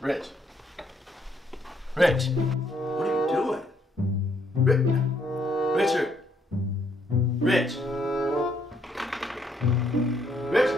Rich. Rich. What are you doing? Ri- Richard. Rich. Rich.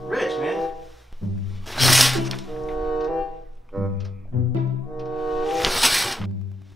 Rich, man.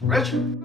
Richard.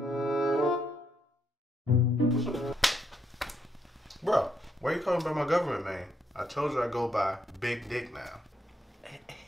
Bro, why are you calling by my government name? I told you I go by Big Dick now.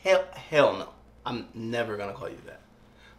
Hell, hell no. I'm never gonna call you that.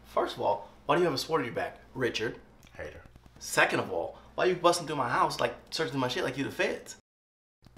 First of all, why do you have a sword in your back, Richard? Hater. Second of all, why are you busting through my house like searching my shit like you the feds?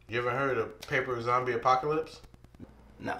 You ever heard of paper zombie apocalypse? No.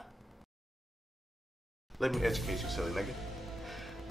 Let me educate you, silly nigga.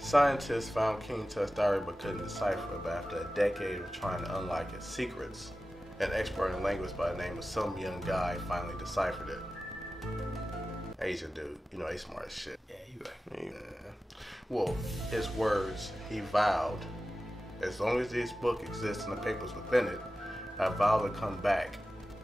Scientists found King Tut's diary but couldn't decipher it. But after a decade of trying to unlock its secrets, an expert in language by the name of some young guy finally deciphered it. Asian dude, you know, he's smart as shit. Yeah, you right. Yeah. Well, his words, he vowed, as long as this book exists and the papers within it, I vow to come back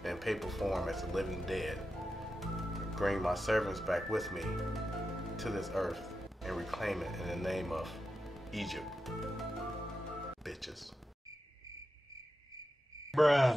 in paper form as a living dead, bring my servants back with me to this earth and reclaim it in the name of Egypt. Bitches. Bruh.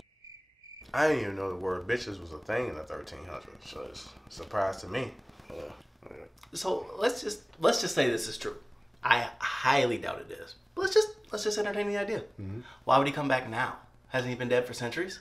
I didn't even know the word bitches was a thing in the 1300s, so it's a surprise to me. Yeah. Yeah. So let's just let's just say this is true. I highly doubt it is. But let's just let's just entertain the idea. Mm-hmm. Why would he come back now? Hasn't he been dead for centuries?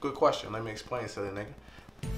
Good question. Let me explain, silly nigga.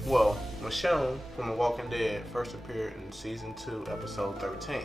Well, Michonne from The Walking Dead first appeared in season 2, episode 13.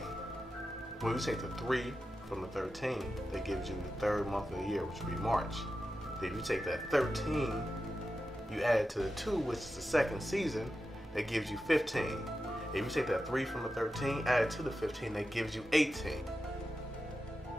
When we take the 3 from the 13, that gives you the third month of the year, which would be March. Then if you take that 13, you add it to the 2, which is the second season, that gives you 15. If you take that 3 from the 13, add it to the 15, that gives you 18.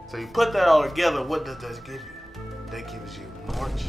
So you put that all together, what does that give you? That gives you March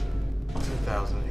2018.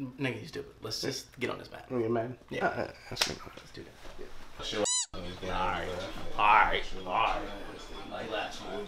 Nigga? Nigga, you stupid. Let's just get on this mat. Blew your mind? Yeah. Uh, that's. Let's do that. Alright. Alright. Alright. Like last one.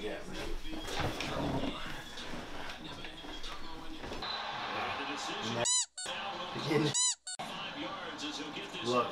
Look,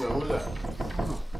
Yo, who's that?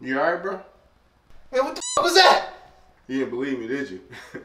You alright, bro? Man, what the fuck was that? You didn't believe me, did you?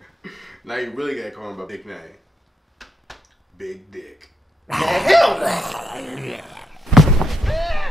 now you really gotta call him by big name. Big Dick. Hell